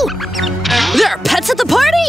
Hello? There are pets at the party?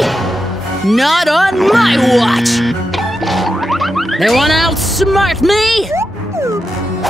Not on my watch! They wanna outsmart me?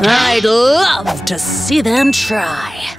I'd love to see them try.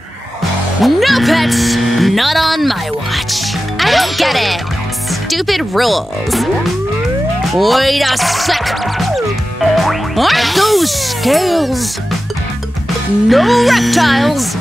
No pets! Not on my watch. I don't get it. Stupid rules. Wait a sec! Aren't those scales? No reptiles!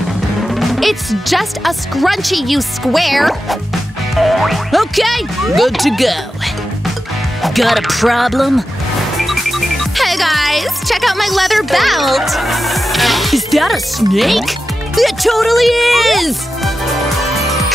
It's just a scrunchie, you square! Okay, good to go. Got a problem? Hey guys, check out my leather belt! Is that a snake? It totally is!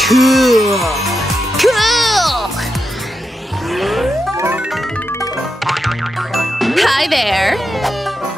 Cool! Cool! Hi there!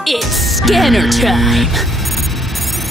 It's scanner time!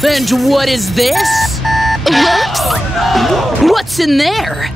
And what is this? Whoops! What's in there?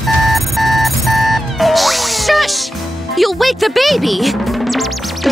Shush! You'll wake the baby!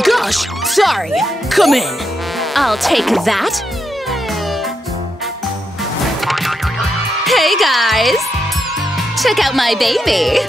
Gosh, sorry. Come in. I'll take that. Hey guys! Check out my baby!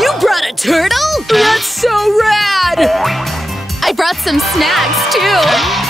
You brought a turtle? That's so rad! I brought some snacks too!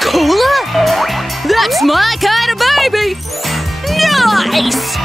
Cola? That's my kind of baby! Nice!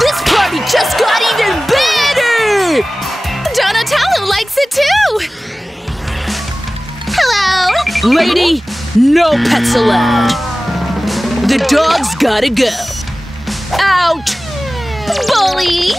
This party just got even better! Donatello likes it too! Hello! Lady, no pets allowed. The dog's gotta go. Out! Bully!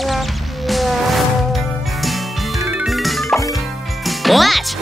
What?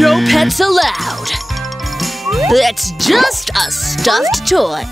No pets allowed. It's just a stuffed toy.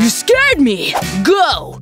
You scared me! Go!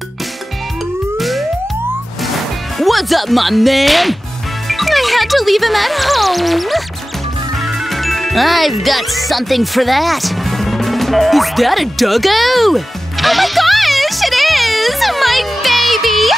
What's up, my man? I had to leave him at home! I've got something for that. Is that a doggo? Oh my gosh, it is! My baby!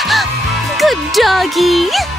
Good doggy!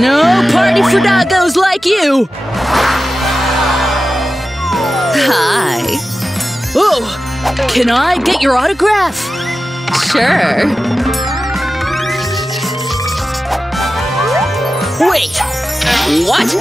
No party for doggos like you! Hi. Oh, can I get your autograph? Sure. Wait, what?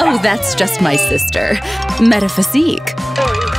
Oh, that's just my sister. Metaphysique.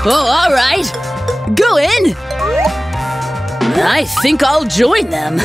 Oh, all right. Go in. I think I'll join them.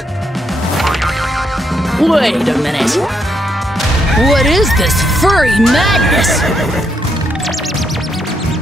Wait a minute. What is this furry madness?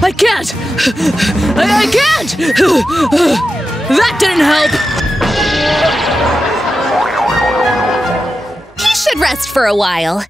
I can't! I, I can't! That didn't help! He should rest for a while.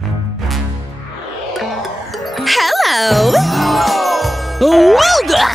Hello! Wilga!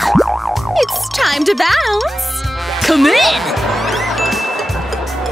It's time to bounce! Come in!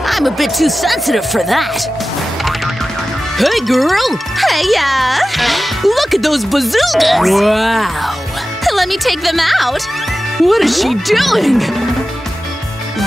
I'm a bit too sensitive for that. Hey, girl! Hey, yeah! Look at those bazookas! Wow! Let me take them out! What is she doing?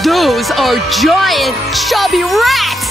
Those are giant, chubby rats!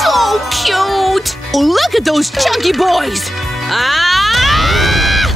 So cute! Look at those chunky boys! Ah!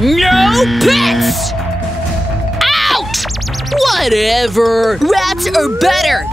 No pets! Out! Whatever! Rats are better!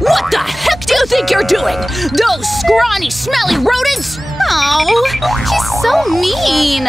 What the do you think you're doing? Those scrawny, smelly rodents? Oh, he's so mean!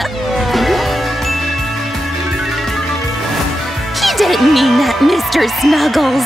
He didn't mean that, Mr. Snuggles!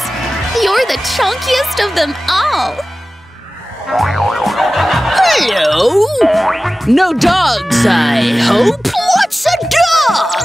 You're the chunkiest of them all! Hello? No dogs, I hope? What's a dog?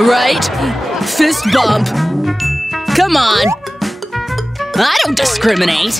right? Fist bump. Come on. I don't discriminate.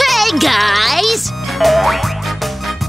Hey, guys!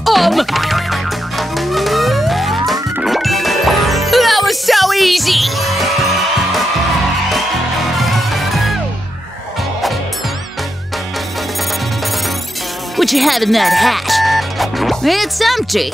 Um… That was so easy! What you have in that hat? It's empty.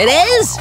It is?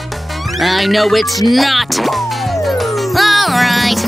I know it's not. All right.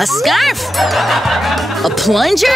A scarf? A plunger?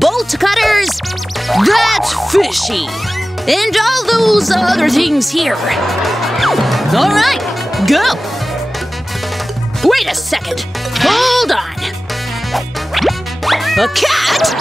Bolt cutters? That's fishy! And all those other things here. Alright, go! Wait a second! Hold on! A cat?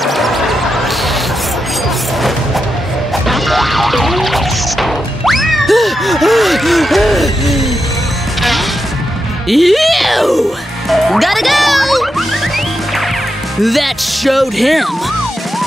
Ew! Gotta go! That showed him.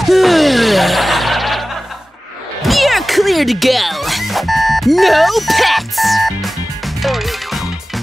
You're clear to go. No pets!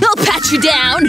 I'll pat you down.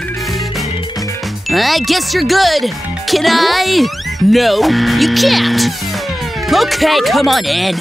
I guess you're good. Can I? No, you can't. Okay, come on in.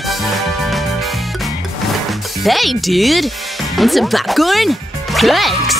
Hey, dude. Want some popcorn? Thanks.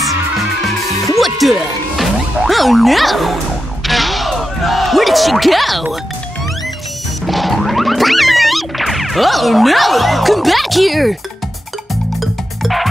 What the? Oh no! Where did she go? Oh no! Come back here!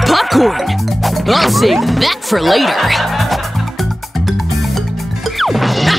Popcorn! I'll save that for later.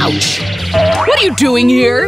Ouch! What are you doing here?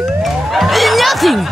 Nothing!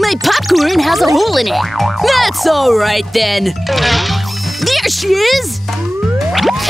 My popcorn has a hole in it. That's alright then. There she is!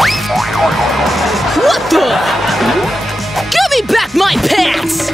What the? Give me back my pants!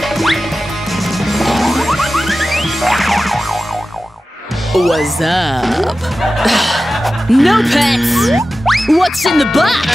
What's up? no pets! What's in the box?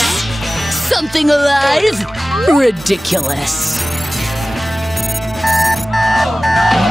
Something alive? Ridiculous.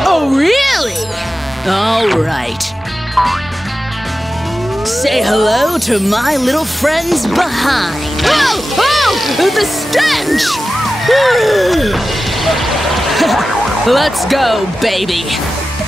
Oh, really? Alright. Say hello to my little friends behind. Oh! Oh! The stench! Let's go, baby.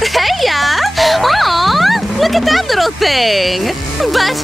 Heya! Aw! Look at that little thing! But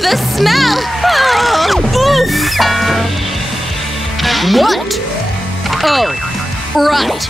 the smell! Oh! Oof! What? Oh, right.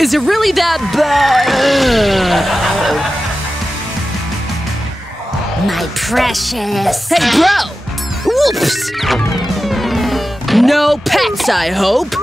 Is it really that bad? My precious! Hey, bro! Whoops! No pets, I hope.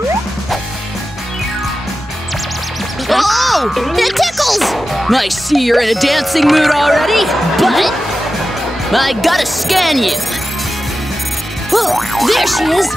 Oh! It tickles! I see you're in a dancing mood already, but I gotta scan you. Oh, there she is!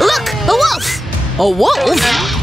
Look! A wolf! A wolf?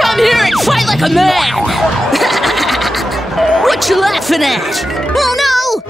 Come here and fight like a man! what you laughing at? Oh no!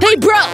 Hey, bro!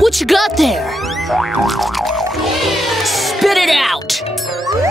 What you got there? Spit it out!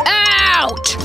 Out!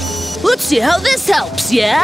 Let's see how this helps, yeah?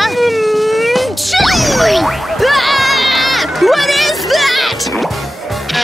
Ah! What is that?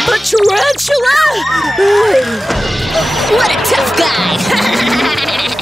A tarantula? what a tough guy!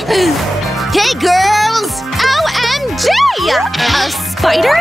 hey, girls! OMG! A spider?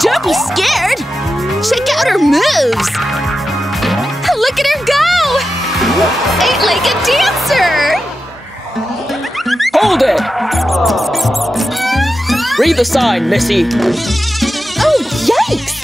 Don't be scared! Check out her moves! Look at her go! Ain't like a dancer! Hold it! Read the sign, Missy. Oh, yikes!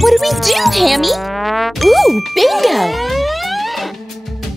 What do we do, Hammy? Ooh, bingo!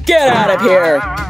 Get out of here!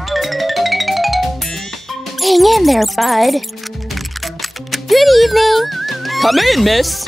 Hang in there, bud. Good evening! Come in, miss!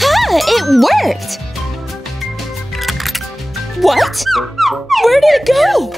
Ah, it worked! What? Where did it go?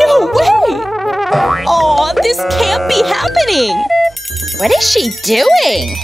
No way! Aw, this can't be happening! What is she doing?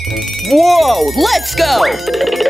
Whoa, let's go!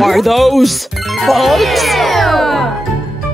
Are those bugs?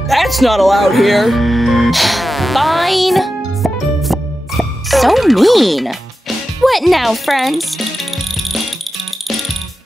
That's not allowed here. Fine. So mean. What now, friends?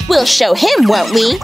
We'll show him, won't we?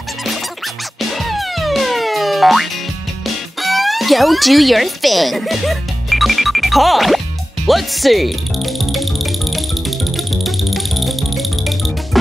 Go do your thing. Hi! Let's see.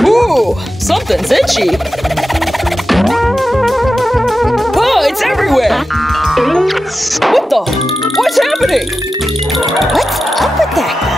Ooh, something's itchy. Everywhere! What the? What's happening? What's up with that guy?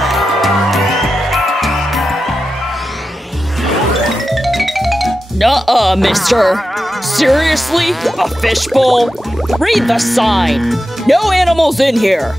Nuh-uh, mister. Seriously? A fishbowl? Read the sign. No animals in here.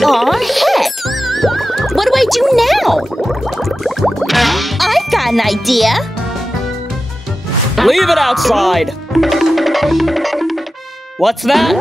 Aw, heck! What do I do now? I've got an idea! Leave it outside. What's that?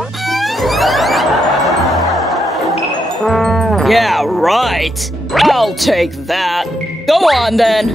Yeah, right. I'll take that. Go on then.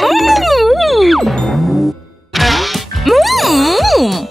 Mmm! Mmm!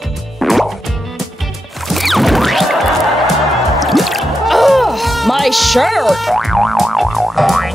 My shirt!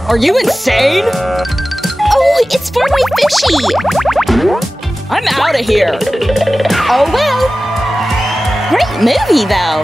Are you insane? Oh, it's for my fishy! I'm out of here. Oh well. Great movie, though.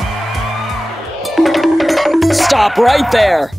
Stop right there.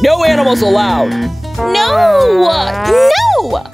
No animals allowed. No! No!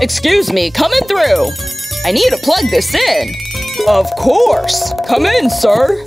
Excuse me, coming through. I need to plug this in. Of course. Come in, sir.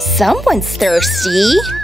Someone's thirsty.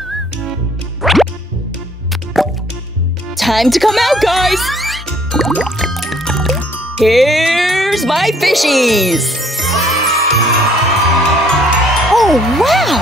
Time to come out, guys. Here's my fishies. Oh, wow!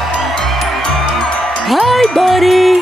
Hi, buddy.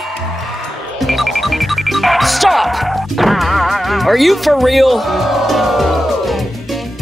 Stop. Are you for real?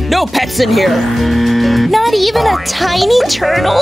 No pets in here. Not even a tiny turtle?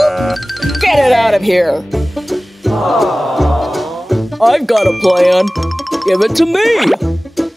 Get it out of here! I've got a plan. Give it to me.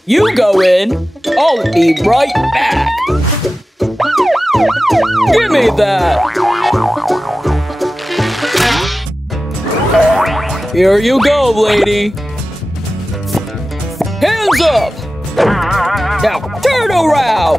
You go in. I'll be right back. Give me that. Here you go, lady. Hands up. Now turn around.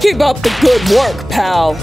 Keep up the good work, pal.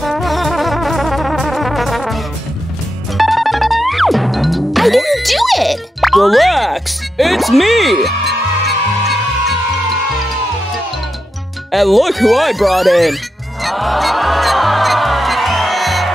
I didn't do it! Relax, it's me! And look who I brought in!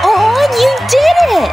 Oh, you did it!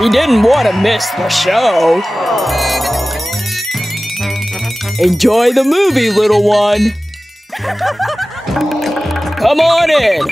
He didn't want to miss the show. Enjoy the movie, little one. Come on in.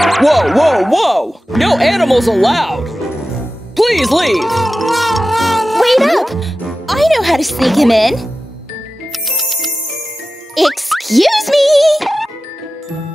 Whoa, whoa, whoa! No animals allowed. Please leave. Wait up! I know how to sneak him in. Excuse me!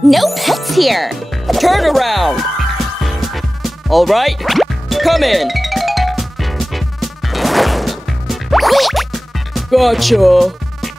No pets here! Turn around. All right, come in. Quick! Gotcha.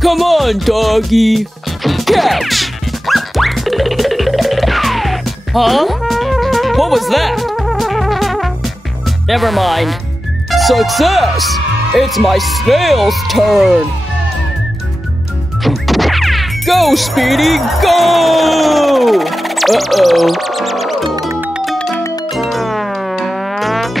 Come on, doggy. Catch. Huh? What was that? Never mind. Success! It's my snail's turn. Go, Speedy, go! Uh-oh.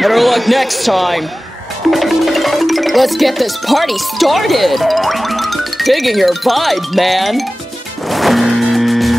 Better luck next time. Let's get this party started. Digging your vibe, man.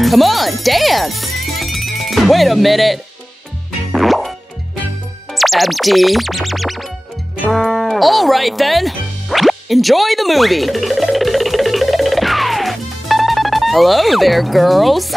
Come on, dance. Wait a minute. Empty. All right then. Enjoy the movie. Hello there, girls.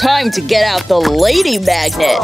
Time to get out the lady magnet.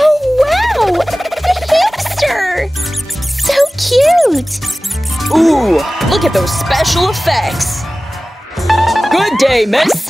Oh, wow! The hamster! So cute! Ooh, look at those special effects. Good day, miss.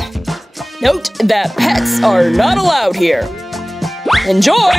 Note that pets are not allowed here. Enjoy!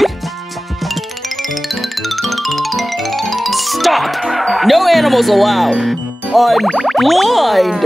Stop! No animals allowed. I'm blind.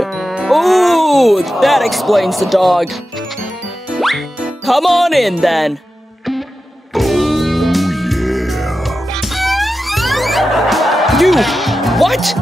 Ooh, that explains the dog. Come on in then. Oh, yeah. You, what?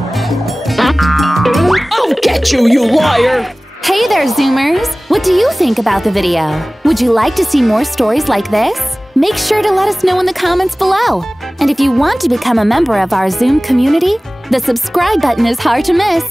I'll get you, you liar! Hey there, Zoomers! What do you think about the video? Would you like to see more stories like this? Make sure to let us know in the comments below. And if you want to become a member of our Zoom community, the subscribe button is hard to miss.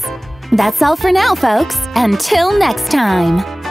That's all for now, folks. Until next time.